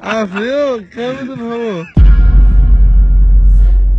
Alfredo, cálmate por favor.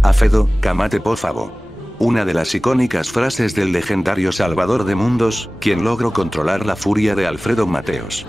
Afedo, camate por favor. Una de las icónicas frases del legendario Salvador de Mundos, quien logró controlar la furia de Alfredo Mateos.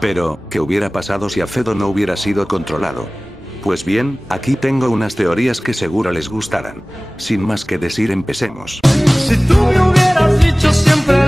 Pero, ¿qué hubiera pasado si Afedo no hubiera sido controlado? Pues bien, aquí tengo unas teorías que seguro les gustarán. Sin más que decir, empecemos. Si tú me hubieras dicho siempre.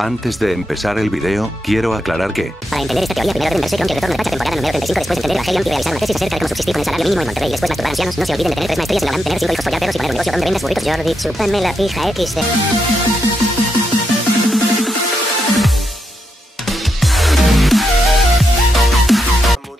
Antes de empezar el video, quiero aclarar que, Para entender esta teoría, primero deben verse Cronky Retorno de Pacha, temporada número 35, después de entender Evangelion y realizar una tesis acerca de cómo subsistir con el salario mínimo en Monterrey y después masturbar ancianos, no se olviden de tener tres maestrías en la UNAM, tener cinco hijos follar perros y poner un negocio donde vendas burritos Jordi, chúpame la pija X.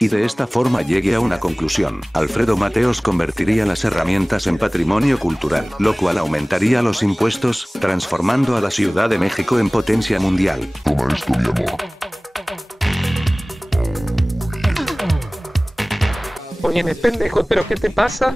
y de esta forma llegue a una conclusión. Alfredo Mateos convertiría las herramientas en patrimonio cultural, lo cual aumentaría los impuestos, transformando a la Ciudad de México en potencia mundial. Toma esto, mi amor. Óyeme, pendejo, ¿pero qué te pasa?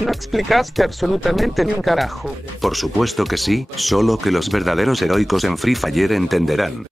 No explicaste absolutamente ni un carajo. Por supuesto que sí, solo que los verdaderos heroicos en Free Fire entenderán.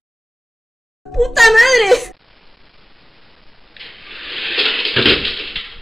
¡Puta madre!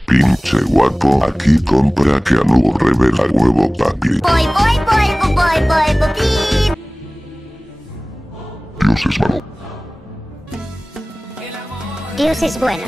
Pinche guapo, aquí compra que anugo rever a huevo papi. Boy, boy, boy, Dios es malo. Dios es bueno.